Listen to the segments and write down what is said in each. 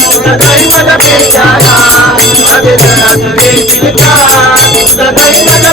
येईल का तुझं जाई माझ्या पेटाला राधे दरात येईल का तुझं बाजार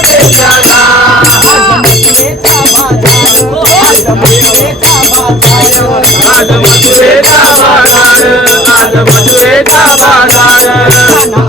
आज मथुरेचा बाजार खाना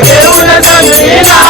घेऊन संगीला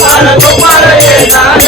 बाळ गोपाळ येणार.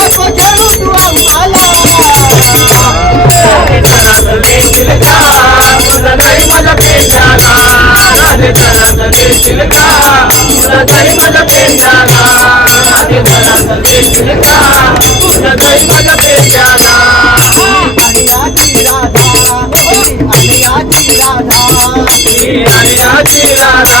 आणि आजी राधा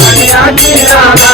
आणि आजी राधा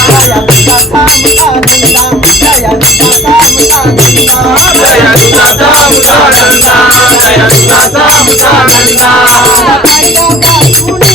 दया तुझा मुका दया तुझा मुका पाहिल्या पासूनी जीव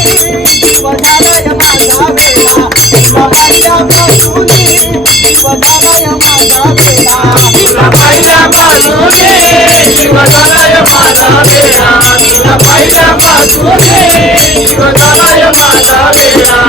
झालाय माझा वेळा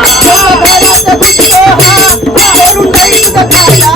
घरात घुसतो हा करून नाही दूध खायला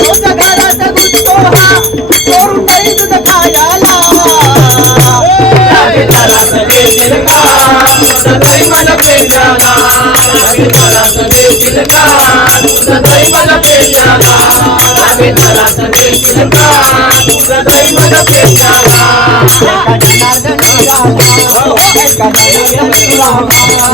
रोज घरात घुसतो हा करून नाही दूध खायला एका जनार्दनी रामा एका जनार्दनी रामा दादा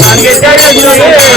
सांगे जायचो गेला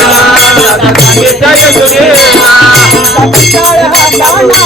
दादा सांगे जायचो गेला राधा कटाळ हा गाणा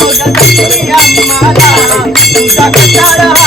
रोज सत्री आम्हाला तुझा कटाळ हा गाणा रोज सत्री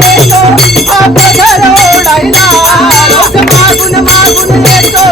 येतो आपलं घर ओढायला रोज मागून मागून येतो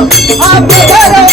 आपलं घर